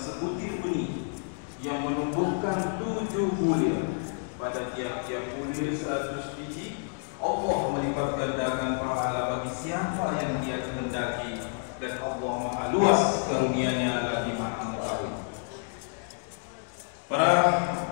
sebutir benih yang menumbuhkan tujuh bulir. Pada tiap-tiap bulir seratus biji Allah melipat gandakan pahala bagi siapa yang dia kehendaki dan Allah maha luas karunia-Nya lagi maha mengetahui. Para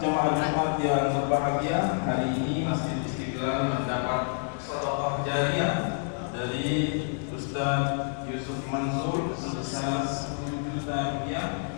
jemaah Jumat yang berbahagia hari ini masih Istiqlal mendapat sedekah jariah dari Ustaz Yusuf Mansur sebesar 10 juta rupiah.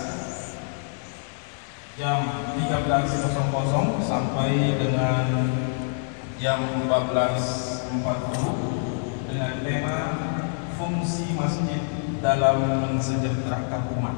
jam 13.00 sampai dengan jam 14.40 dengan tema fungsi masjid dalam mensejahterakan umat.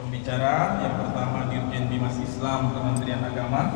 Pembicara yang pertama Dirjen Bimas Islam Kementerian Agama